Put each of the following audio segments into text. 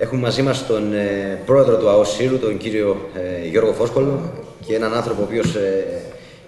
Έχουμε μαζί μας τον ε, πρόεδρο του ΑΟΣ ΣΥΡΟΥ, τον κύριο ε, Γιώργο Φόσκολο και έναν άνθρωπο ο οποίος ε,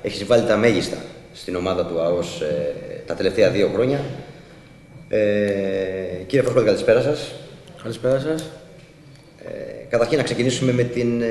έχει συμβάλει τα μέγιστα στην ομάδα του ΑΟΣ ε, τα τελευταία δύο χρόνια. Ε, κύριε Φόσκολο, καλησπέρα σας. Καλησπέρα σας. Ε, καταρχήν να ξεκινήσουμε με την ε,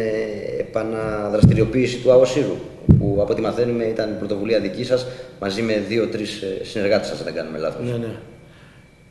επαναδραστηριοποίηση του ΑΟΣ ΣΥΡΟΥ, που από ό,τι μαθαίνουμε ήταν πρωτοβουλία δική σας μαζί με δύο-τρεις ε, συνεργάτες σας, αν δεν κάνουμε λάθος. Ναι, ναι.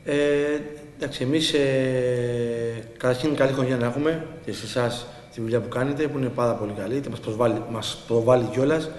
Ε, εντάξει, εμείς ε, καταρχήν καλή χρονιά να έχουμε και σε εσάς τη δουλειά που κάνετε, που είναι πάρα πολύ καλή και μας, προσβάλλει, μας προβάλλει κιόλας,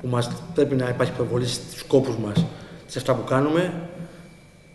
που μας πρέπει να υπάρχει προβολή στους σκόπους μας σε αυτά που κάνουμε,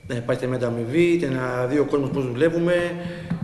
να υπάρχει μια ανταμοιβή, είτε να δει ο κόσμος πώς δουλεύουμε,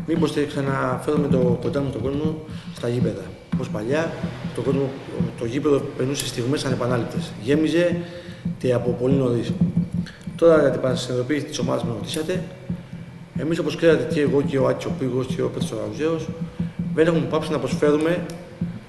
μήπως θα ξαναφέρουμε το κοντά με τον κόσμο στα γήπεδα. Όπως παλιά, το, κόσμο, το γήπεδο περνούσε στιγμές ανεπανάληπτες. Γέμιζε και από πολύ νωρίς. Τώρα για την πανσυνδοποίηση της ομάδας με ρωτήσατε. Εμείς, όπως ξέρετε, και εγώ και ο Άκης ο Πύργος και ο Πέτρος Ραουζέο, δεν έχουμε πάψει να προσφέρουμε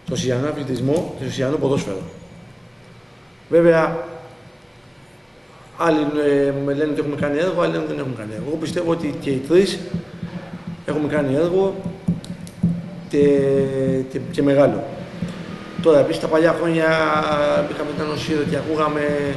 στο Σιανό αθλητισμό και στο Σιανό ποδόσφαιρο. Βέβαια, άλλοι ε, με λένε ότι έχουμε κάνει έργο, άλλοι λένε ότι δεν έχουμε κάνει έργο. Εγώ πιστεύω ότι και οι τρεις έχουμε κάνει έργο και, και, και μεγάλο. Τώρα, επίση, τα παλιά χρόνια είχαμε την ανοσία και ακούγαμε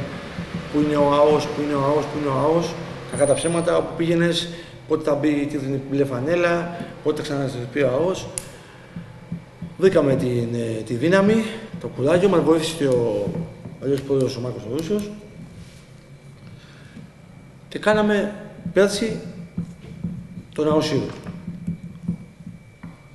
που είναι ο ΑΟΣ, που είναι ο ΑΟΣ, που είναι ο ΑΟΣ. Κακά τα ψέματα, όπου πήγαινες, πότε θα μπει η μπλε φανέλα, πότε θα ξαναστηριχθεί ο ΑΟΣ. Βρήκαμε την, ε, τη δύναμη, το κουράγιο, μας βοήθησε ο αλλιώς πρόεδρος ο Μάρκος Ρούσος και κάναμε πέρσι τον ΑΟΣ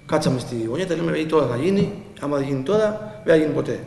Κάτσαμε στη γωνία, τα λέμε, «Ε, τώρα θα γίνει, άμα δεν γίνει τώρα, δεν θα γίνει ποτέ.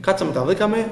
Κάτσαμε, τα βρήκαμε,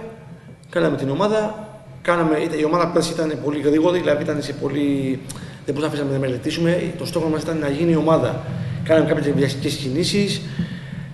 κάναμε την ομάδα, Κάναμε, η ομάδα πέρσι ήταν πολύ γρήγορη, δηλαδή ήταν σε πολύ. Δεν μπορούσαμε να μελετήσουμε. Το στόχο μας ήταν να γίνει η ομάδα. Κάναμε κάποιες βιαστικέ κινήσεις,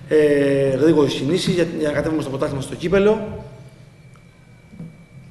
ε, γρήγορες κινήσεις για, για να κατέβουμε στο ποτάθλημα στο κύπελο.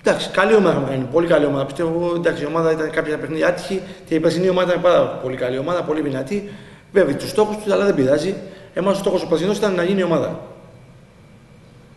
Εντάξει, καλή ομάδα είχαμε κάνει. Πολύ καλή ομάδα. Πιστεύω εντάξει, η ομάδα ήταν κάποια παιχνίδια άτυχη και η περσινή ομάδα ήταν πάρα πολύ καλή ομάδα, πολύ δυνατή. Βέβαια, τους στόχους τους, αλλά δεν πειράζει. Εμάς ο στόχος ο περσινό ήταν να γίνει η ομάδα.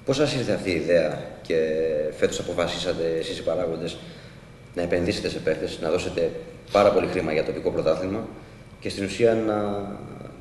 Πώς σας ήρθε αυτή η ιδέα και φέτος αποφασίσατε εσείς οι παράγοντες να επενδύσετε σε παίχτες, να δώσετε πάρα πολύ χρήμα για τοπικό πρωτάθλημα και στην ουσία να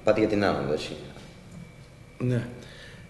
πάτε για την άνοδο, έτσι. Ναι.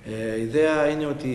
Ε, η ιδέα είναι ότι,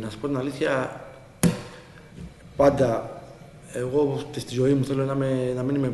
να σου πω την αλήθεια, πάντα εγώ στη ζωή μου θέλω να, με, να μην είμαι,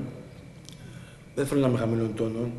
δεν θέλω να είμαι χαμηλών τόνων.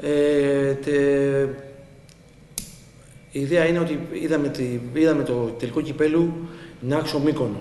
Ε, η ιδέα είναι ότι είδαμε, τη, είδαμε το τελικό κυπέλου να άξω Μύκονο.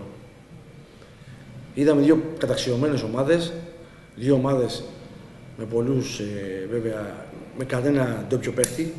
Είδαμε δύο καταξιωμένες ομάδες, δύο ομάδες με πολλούς, ε, βέβαια, με κανένα ντόπιο παίχτη,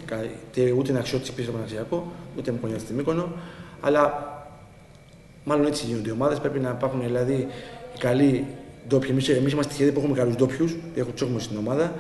ούτε ένα αξιώτη πίσω από Παναξιακό, ούτε με κονιά στη Μύκονο, αλλά μάλλον έτσι γίνονται οι ομάδες, πρέπει να υπάρχουν δηλαδή οι καλοί ντόπιοι. Εμείς, εμείς είμαστε τυχεροί που έχουμε καλούς ντόπιους, έχουμε τους στην ομάδα,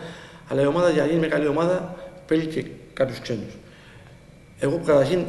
αλλά η ομάδα για να γίνει μια καλή ομάδα παίρνει και κάποιους ξένους. Εγώ καταρχήν,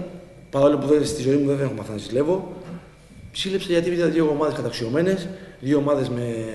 παρόλο που δεν στη ζωή μου δεν έχω μάθει να ζηλεύω, σύλλεψα γιατί ήταν δύο ομάδες καταξιωμένες, δύο ομάδες με,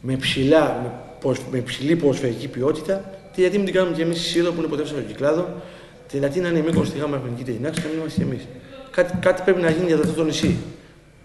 με, ψηλά, με, με ψηλή ποδοσφαιρική ποιότητα. Και γιατί μην την κάνουμε και εμείς στη Σύρο που είναι ποτέ στο κυκλάδο, και γιατί να είναι μήκος στη γάμα εθνική τελεινάξη και να μην είμαστε εμείς. Κάτι, κάτι πρέπει να γίνει για αυτό το νησί.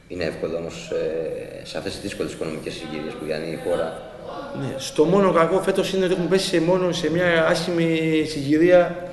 Είναι εύκολο όμως ε, σε αυτές τις δύσκολες οικονομικές συγκυρίες που διανύει η χώρα. Ναι. Στο μόνο κακό φέτος είναι ότι έχουμε πέσει σε, μόνο σε μια άσχημη συγκυρία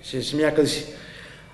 σε, σε μια κρίση.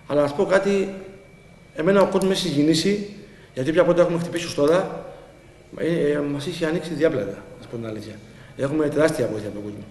Αλλά να σου πω κάτι, εμένα ο κόσμος έχει συγκινήσει, γιατί πια πότε έχουμε χτυπήσεις ω τώρα, ε, ε, μας έχει ανοίξει διάπλατα, να σου πω την αλήθεια. Έχουμε τεράστια βοήθεια από τον κόσμο.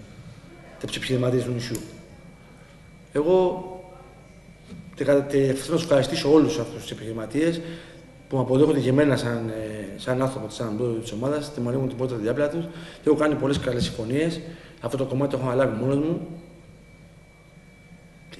Τα ψηφιματίε του νησιού. Εγώ θέλω να σου ευχαριστήσω όλους αυτούς τους επιχειρηματίες που με αποδέχονται και εμένα σαν, ε, σαν άνθρωπο, σαν πρόεδρος της ομάδας, τη μου την πόρτα διάπλα τους και έχω κάνει πολλές καλές συμφωνίες. Αυτό το κομμάτι το έχω αναλάβει μόνος μου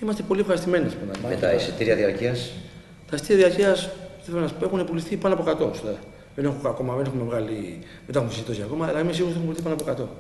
είμαστε πολύ ευχαριστημένοι. Με τα εισιτήρια διαρκείας. Τα εισιτήρια διαρκείας θέλω να σου πω έχουν πουληθεί πάνω από 100. Δεν, έχω, ακόμα, δεν έχουμε βγάλει, δεν τα έχουμε συζητήσει ακόμα, αλλά είμαι σίγουρος ότι έχουν πουληθεί πάνω από 100.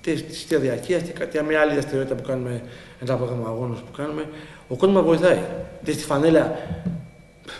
Τι εισιτήρια διαρκείας, τι κάτι μια άλλη δραστηριότητα που κάνουμε, ένα πρόγραμμα αγώνας που κάνουμε. Ο κόσμος μας βοηθάει. Και στη φανέλα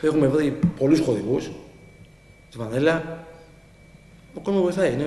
έχουμε βρει πολλούς χορηγούς. Στη φανέλα ο κόσμος βοηθάει. Είναι,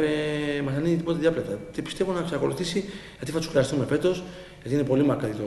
μας ανοίγει τίποτα διάπλατα. Και πιστεύω να εξακολουθήσει γιατί θα τους χρειαστούμε φέτος, γιατί είναι πολύ μακρύ το,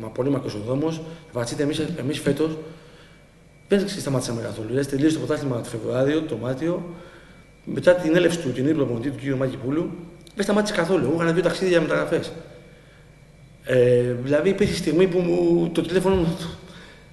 μα, πολύ μακρύ ο δρόμος. Βασίτε, εμείς εμείς φέτος δεν σταματήσαμε καθόλου. Δηλαδή, τελείωσε το πρωτάθλημα το Φεβρουάριο, το Μάρτιο. Μετά την έλευση του την προπονητή του κ. Μάκη Πούλου, δεν σταμάτησε καθόλου. Μου είχαν δύο ταξίδια για μεταγραφές. Ε, δηλαδή υπήρχε στιγμή που μου, το τηλέφωνο μου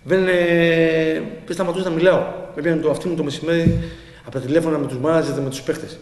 δεν, ε, δεν σταματούσε να μιλάω. Με πήγαινε το αυτί μου το μεσημέρι από τα τηλέφωνα με τους μάνατζερ με τους παίχτες.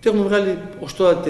Και έχουμε βγάλει ως τώρα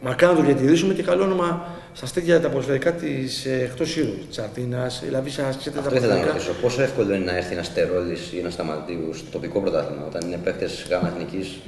μακάρι να το διατηρήσουμε και καλό όνομα στα στέκια τα ποδοσφαιρικά της ε, εκτός ήρου. Της Αθήνα, δηλαδή σας ξέρετε τα ποδοσφαιρικά. Πόσο εύκολο είναι να έρθει ένας Τερόλης ή ένας Σταματίου στο τοπικό πρωτάθλημα όταν είναι παίχτε γάμα εθνικής;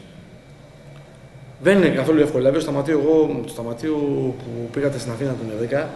Δεν είναι καθόλου εύκολο. Δηλαδή, στο Σταματίου, εγώ, το Σταματίου που πήγατε στην Αθήνα τον 11,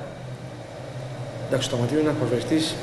εντάξει, το Σταματίου είναι ένας ποδοσφαιριστή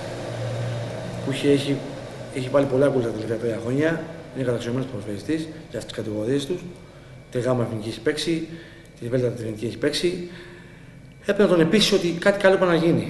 που έχει, έχει, έχει πάρει πολλά γκολ τα τελευταία τρία χρόνια. Είναι καταξιωμένος ποδοσφαιριστή για αυτές τις κατηγορίες τους. Τη γάμα εθνικής έχει παίξει, τη βέλτα εθνική έχει παίξει. Έπρεπε να τον επίσης ότι κάτι καλό πρέπει να γίνει.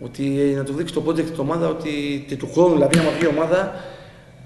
Ότι να του δείξει το project την ομάδα ότι του χρόνου, δηλαδή, άμα βγει η ομάδα,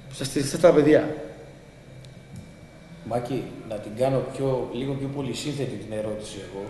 θα στηριχθεί τα παιδιά. Μάκη, να την κάνω πιο, λίγο πιο πολύ σύνθετη την ερώτηση εγώ.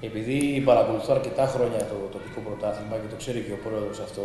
Επειδή παρακολουθώ αρκετά χρόνια το τοπικό πρωτάθλημα και το ξέρει και ο πρόεδρος αυτό,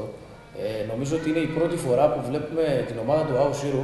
ε, νομίζω ότι είναι η πρώτη φορά που βλέπουμε την ομάδα του Άου Σύρου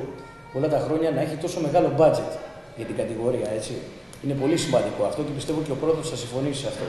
όλα τα χρόνια να έχει τόσο μεγάλο budget για την κατηγορία, έτσι. Είναι πολύ σημαντικό αυτό και πιστεύω και ο πρόεδρος θα συμφωνήσει σε αυτό.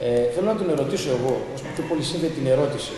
Ε, θέλω να τον ερωτήσω εγώ, ω πιο πολύ σύνδετη την ερώτηση,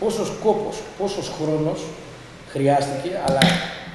πόσος κόπος, πόσος χρόνος χρειάστηκε, αλλά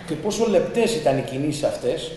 και πόσο λεπτές ήταν οι κινήσεις αυτές,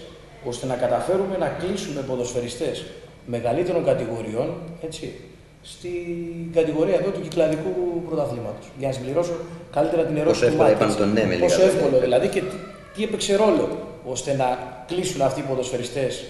ώστε να καταφέρουμε να κλείσουμε ποδοσφαιριστές μεγαλύτερων κατηγοριών, έτσι, στην κατηγορία εδώ του κυκλαδικού πρωταθλήματος. Για να συμπληρώσω καλύτερα την ερώτηση του Μάκης. τον ναι, με Πόσο εύκολο δηλαδή και τι, τι έπαιξε ρόλο ώστε να κλείσουν αυτοί οι ποδοσφαιριστές ε,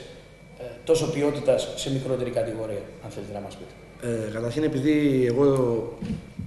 τόσο ποιότητας σε μικρότερη κατηγορία, αν θέλετε να μας πείτε. Ε, καταρχήν, επειδή εγώ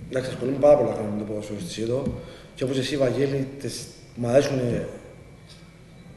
εντάξει, ασχολούμαι πάρα πολλά χρόνια με το ποδοσφαίρο στη ΣΥΔΟ και όπως εσύ, Βαγγέλη, μου αρέσουν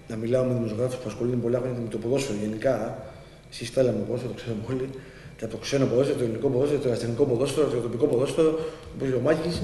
να μιλάω με δημοσιογράφους που ασχολούνται πολλά χρόνια με το ποδόσφαιρο γενικά. Εσείς θέλαμε ποδόσφαιρο, το ξέρουμε όλοι και από το ξένο ποδόσφαιρο, το ελληνικό ποδόσφαιρο, το αστυνομικό ποδόσφαιρο, το τοπικό ποδόσφαιρο, όπως λέει ο Μάκης.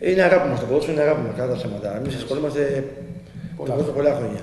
Είναι αγάπη μας το ποδόσφαιρο, είναι αγάπη μας κατά τα θέματα. Εμείς ασχολούμαστε πολλά, το πολλά χρόνια.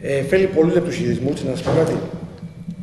Ε, θέλει πολύ λεπτούς χειρισμούς, να σας πω κάτι.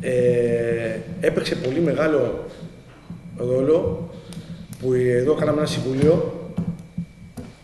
Ε, έπαιξε πολύ μεγάλο ρόλο που εδώ κάναμε ένα συμβούλιο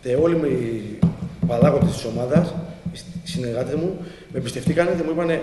και όλοι οι παράγοντες της ομάδας, οι συνεργάτες μου, με εμπιστευτήκαν και μου είπαν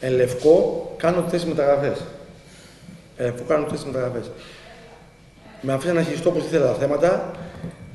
εν λευκό κάνω τέσσερι μεταγραφές ε, που κάνουν τρεις μεταγραφές. Με αφήσαν να χειριστώ όπως ήθελα τα θέματα.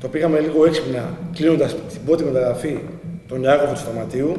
Το πήγαμε λίγο έξυπνα, κλείνοντας την πρώτη μεταγραφή τον Ιάκωβο του Σταματίου.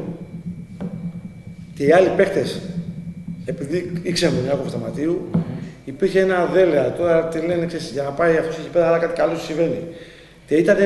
Και οι άλλοι παίχτε, επειδή ήξεραν τον Ιάκωβο Σταματίου, υπήρχε ένα δέλεα. Τώρα τι λένε, ξέρεις, για να πάει αυτός εκεί πέρα, αλλά κάτι καλό συμβαίνει. Και ήταν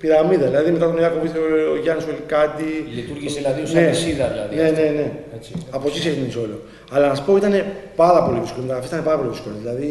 πυραμίδα. Δηλαδή μετά τον Ιάκωβο ήρθε ο Γιάννης Ολικάντη. Λειτουργήσε δηλαδή ω ναι, δηλαδή. Ναι, ναι, ναι. Έτσι. Από εκεί ξεκίνησε όλο. Αλλά να σου πω ήταν πάρα πολύ δύσκολο. Οι μεταγραφέ ήταν πάρα πολύ δύσκολες. Δηλαδή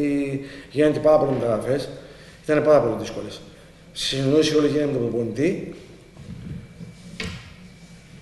γίνανε πάρα πολλέ μεταγραφές. Ήταν πάρα πολύ δύσκολες. Συνεννόηση όλη γίνεται με τον προπονητή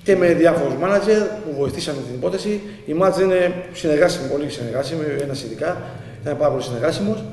και με διάφορους μάνατζερ που βοηθήσαν την υπόθεση. Η μάτζ είναι συνεργάσιμη, πολύ συνεργάσιμη, ένας ειδικά. Ήταν πάρα πολύ συνεργάσιμος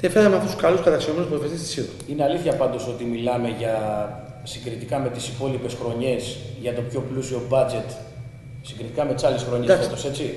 και φέραμε αυτούς τους καλούς καταξιωμένους προφητέ τη ΣΥΔΟ. Είναι αλήθεια πάντως ότι μιλάμε για συγκριτικά με τις υπόλοιπες χρονιές για το πιο πλούσιο budget συγκριτικά με τις άλλες χρονιές φέτος, έτσι;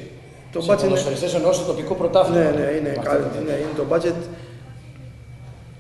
Το σε budget είναι... εννοώ στο τοπικό πρωτάθλημα. Ναι, ναι, είναι, καλό, ναι, είναι το budget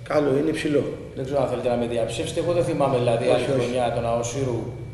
καλό, είναι υψηλό. Δεν ξέρω αν θέλετε να με διαψεύσετε. Εγώ δεν θυμάμαι δηλαδή άλλη χρονιά τον Αοσύρου ε,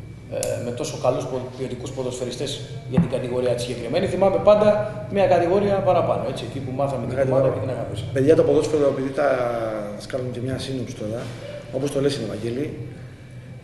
με τόσο καλούς ποιοτικούς ποδοσφαιριστές για την κατηγορία της συγκεκριμένη. Θυμάμαι πάντα μια κατηγορία παραπάνω. Έτσι, εκεί που μάθαμε την ομάδα και την αγάπη. Παιδιά, το ποδόσφαιρο, επειδή τα κάνουμε και μια σύνοψη τώρα, όπως το λες, Ευαγγέλη,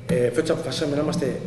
ε, φέτος αποφασίσαμε να είμαστε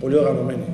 πολύ οργανωμένοι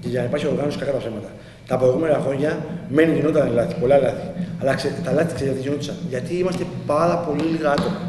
και για να υπάρχει οργάνωση κακά τα ψέματα. Τα προηγούμενα χρόνια μένει γινόταν λάθη, πολλά λάθη. Αλλά ξε, τα λάθη ξέρετε γιατί γινόντουσαν. Γιατί είμαστε πάρα πολύ λίγα άτομα.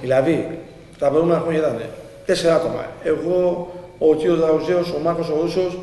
Δηλαδή, τα προηγούμενα χρόνια ήταν τέσσερα άτομα. Εγώ, ο κ. Δαουζέο, ο Μάρκος ο Ρούσος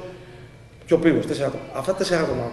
και ο Πύργος. Τέσσερα άτομα. Αυτά τα τέσσερα άτομα,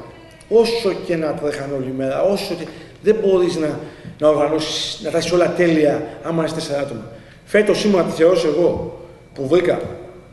όσο και να τρέχαν όλη μέρα, όσο και δεν μπορείς να, να οργανώσεις, να τα όλα τέλεια άμα είσαι τέσσερα άτομα. Φέτος σήμερα τη θεωρώ εγώ που βρήκα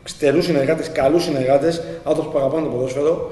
στερούς συνεργάτες, καλούς συνεργάτες, άτομο που παραπάνω το ποδόσφαιρο,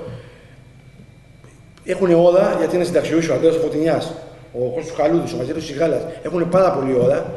έχουν ώρα γιατί είναι συνταξιούχοι ο Αντρέας Φωτεινιάς, ο Κώστο Καλούδη, ο Μαζέρο Σιγάλας. Έχουν πάρα πολύ ώρα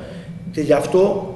και γι' αυτό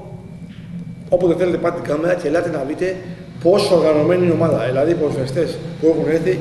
όποτε θέλετε πάτε την κάμερα και ελάτε να δείτε πόσο οργανωμένη είναι η ομάδα. Δηλαδή οι ποδοσφαιριστές που έχουν έρθει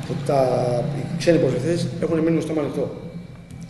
από τα οι ξένοι ποδοσφαιριστές έχουν μείνει στο στόμα ανοιχτό.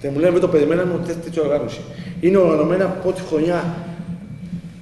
Και μου λένε δεν το περιμέναμε ότι τέτοια οργάνωση. Είναι οργανωμένα από πρώτη χρονιά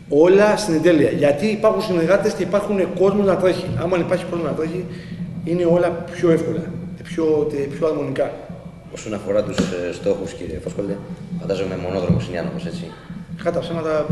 όλα στην εντέλεια. Γιατί υπάρχουν συνεργάτες και υπάρχουν κόσμος να τρέχει. Άμα υπάρχει κόσμος να τρέχει, είναι όλα πιο εύκολα. πιο, πιο αρμονικά. Όσον αφορά τους ε, στόχους, κύριε Φωσκολέ, φαντάζομαι μονόδρομος είναι άνομο, έτσι. Κατά ψέματα,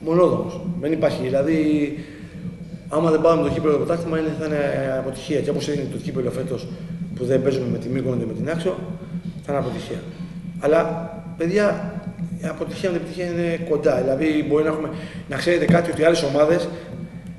μονόδρομος. Δεν υπάρχει. Δηλαδή, άμα δεν πάμε το κύπελο το πρωτάθλημα, θα είναι αποτυχία. Και όπως έγινε το κύπελο φέτος που δεν παίζουμε με τη Μήκονο και με την Άξο, θα είναι αποτυχία. Αλλά, παιδιά, η αποτυχία με την επιτυχία είναι κοντά. Δηλαδή, μπορεί να, έχουμε, να ξέρετε κάτι ότι άλλες ομάδες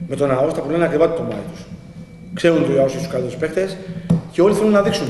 με τον ΑΟΣ θα πουλάνε ακριβά το κομμάτι τους. Ξέρουν το ΑΟΣ του καλύτερους παίχτε και όλοι θέλουν να δείξουν.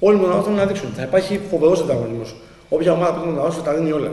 Όλοι με τον ΑΟΣ θέλουν να δείξουν. Θα υπάρχει φοβερός ανταγωνισμός. Όποια ομάδα που τον ΑΟΣ θα τα δίνει όλα.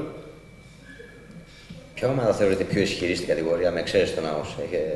Ποια ομάδα θεωρείται πιο ισχυρή στην κατηγορία με εξαίρεση τον ΑΟΣ.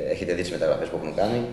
Έχετε δει τις μεταγραφές που έχουν κάνει.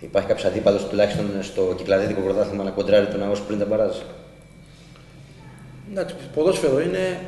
Υπάρχει κάποιος αντίπαλος τουλάχιστον στο κυκλαδίτικο πρωτάθλημα να κοντράρει τον ΑΟΣ πριν τα μπαράζ; Εντάξει, ποδόσφαιρο είναι.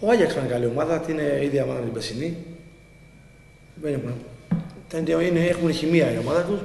Ο Άγιαξ είναι καλή ομάδα, είναι η ίδια ομάδα με την Πεσσινή. Δεν έχουν. Είναι, έχουν χημεία η ομάδα τους.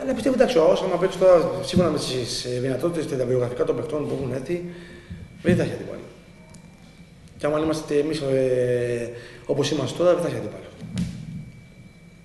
Αλλά πιστεύω εντάξει, ο άμα παίξει τώρα σύμφωνα με τις δυνατότητες και τα βιογραφικά των παιχτών που έχουν έρθει, δεν θα έχει αντίπαλο. Και άμα είμαστε εμείς ε, όπως είμαστε τώρα, δεν θα έχει αντίπαλο.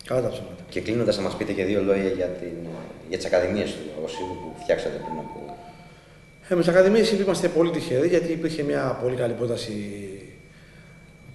Καλά τα ψέματα. Και κλείνοντας, θα μας πείτε και δύο λόγια για, την, για τις ακαδημίες του Λογοσίδου που φτιάξατε πριν από. Ε, με τις ακαδημίες είμαστε πολύ τυχεροί γιατί υπήρχε μια πολύ καλή πρόταση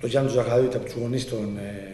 του Γιάννη Ζαχαρίου από τους γονείς των, ε,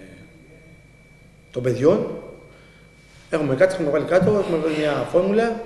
των παιδιών. Έχουμε κάτι, έχουμε βάλει κάτω, έχουμε βάλει μια φόρμουλα.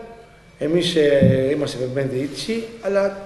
Εμείς ε, είμαστε πεπιμένοι διοίκηση, αλλά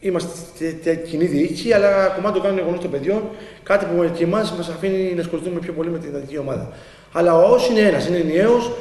είμαστε κοινή διοίκηση, αλλά κομμάτι το κάνουν οι γονείς των παιδιών. Κάτι που και εμάς μας αφήνει να ασχοληθούμε πιο πολύ με την εθνική ομάδα. Αλλά ο ΑΟΣ είναι ένας, είναι ενιαίος,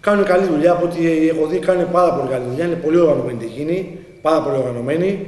κάνουν καλή δουλειά. Από ό,τι έχω δει, κάνουν πάρα πολύ καλή δουλειά. Είναι πολύ οργανωμένοι εκείνοι, πάρα πολύ οργανωμένοι.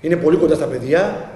Είναι πολύ κοντά στα παιδιά.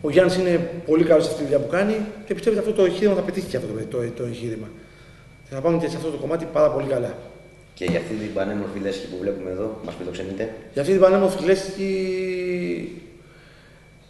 Ο Γιάννης είναι πολύ καλός σε αυτή τη δουλειά που κάνει και πιστεύω ότι αυτό το εγχείρημα θα πετύχει και αυτό το, το, το εγχείρημα. Θα πάμε και σε αυτό το κομμάτι πάρα πολύ καλά. Και για αυτή την πανέμορφη λέσχη που βλέπουμε εδώ, μας φιλοξενείτε. Για αυτή την πανέμορφη λέσχη.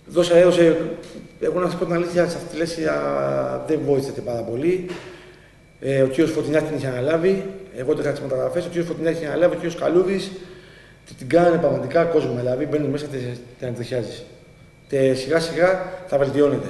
Δώσα, έδωσε. Εγώ να σας πω την αλήθεια, σε αυτή τη λέσχη δεν βοήθησε πάρα πολύ. Ε, ο κ. Φωτεινιάς την είχε αναλάβει. Εγώ δεν είχα τις μεταγραφές. Ο κ. Φωτεινιάς είχε αναλάβει. Ο κ. Καλούδης την κάνει πραγματικά κόσμο. Δηλαδή μπαίνει μέσα και την αντριχιάζει. Και σιγά σιγά θα βελτιώνεται.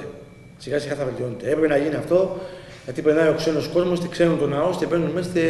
Σιγά σιγά θα βελτιώνεται. Έπρεπε να γίνει αυτό γιατί περνάει ο ξένος κόσμος και ξέρουν τον ναό και μπαίνουν μέσα και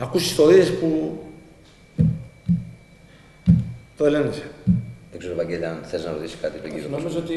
ακούς ιστορίες που. Το λένε. Δεν ξέρω, Βαγγέλη, αν θες να ρωτήσεις κάτι τον κύριο. Νομίζω ότι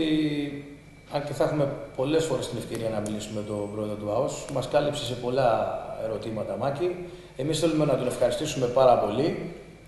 αν και θα έχουμε πολλές φορές την ευκαιρία να μιλήσουμε με τον πρόεδρο του ΑΟΣ, μας κάλυψε σε πολλά ερωτήματα, Μάκη. Εμείς θέλουμε να τον ευχαριστήσουμε πάρα πολύ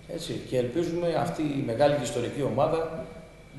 έτσι, και ελπίζουμε αυτή η μεγάλη και ιστορική ομάδα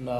να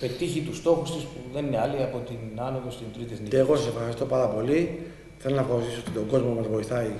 πετύχει τους στόχους της που δεν είναι άλλοι από την άνοδο στην τρίτη εθνική. Και εγώ σας ευχαριστώ πάρα πολύ. Θέλω να ευχαριστήσω τον κόσμο που μας βοηθάει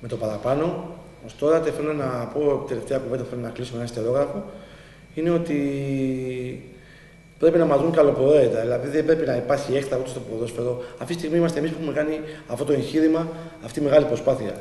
με το παραπάνω. Ω τώρα θέλω να πω τελευταία κουβέντα θέλω να κλείσω με ένα στερόγραφο. Είναι ότι πρέπει να μας δουν καλοπροαίρετα. Δηλαδή δεν πρέπει να υπάρχει έκτα ούτε στο ποδόσφαιρο. Αυτή τη στιγμή είμαστε εμείς που έχουμε κάνει αυτό το εγχείρημα, αυτή τη μεγάλη προσπάθεια.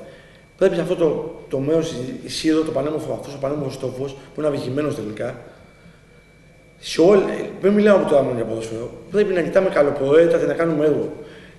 Πρέπει σε αυτό το, το μέρος, η Σύρο, το πανέμορφο, αυτός ο πανέμορφος τόπος που είναι avηγημένο τελικά, σε όλα, δεν μιλάω από το άμμο για ποδόσφαιρο. Πρέπει να κοιτάμε καλοπροαίρετα και να κάνουμε έργο.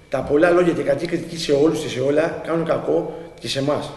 Τα πολλά λόγια και κακή κριτική σε όλους και σε όλα κάνουν κακό και σε εμάς.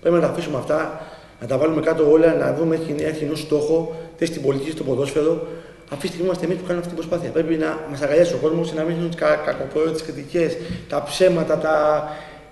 Πρέπει να τα αφήσουμε αυτά, να τα βάλουμε κάτω όλα, να δούμε έχει ενό στόχο, τε στην πολιτική, στο ποδόσφαιρο. Αυτή τη στιγμή είμαστε εμείς που κάνουμε αυτή την προσπάθεια. Πρέπει να μας αγκαλιάσει ο κόσμος και να μην γίνουν τι κακοπροαίρετες κριτικές, τα ψέματα, τα...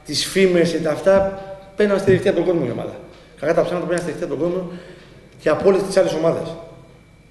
τις φήμες και τα αυτά. Πρέπει να στηριχτεί από τον κόσμο η ομάδα. Κακά τα ψέματα πρέπει να στηριχτεί από τον κόσμο και από όλες τις άλλες ομάδες.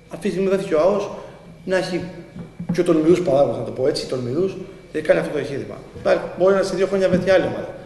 Αυτή τη στιγμή βρέθηκε ο ΑΟΣ να έχει πιο τολμηρούς παράγοντες, να το πω έτσι, τολμηρούς, και κάνει αυτό το εγχείρημα. Μπορεί να σε δύο χρόνια βρεθεί άλλη ομάδα.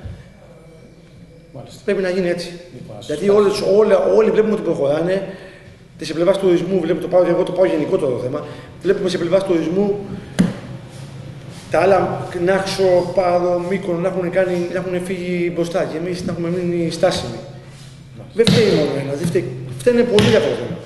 Μάλιστα. Πρέπει να γίνει έτσι. Λοιπόν, Γιατί όλες, όλοι, όλοι βλέπουμε ότι προχωράνε. Και σε πλευρά του τουρισμού, βλέπω το πάω, εγώ το πάω γενικό το θέμα. Βλέπουμε σε πλευρά του τουρισμού τα άλλα Κνάξο, Πάρο, Μήκονο να έχουν, κάνει, να έχουν φύγει μπροστά και εμείς να έχουμε μείνει στάσιμοι. Δεν φταίει μόνο ένα, δεν φταίει. Φταίνε πολύ για αυτό το θέμα.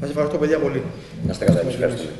Σα ευχαριστώ, παιδιά, πολύ. Να είστε καλά, ευχαριστούμε.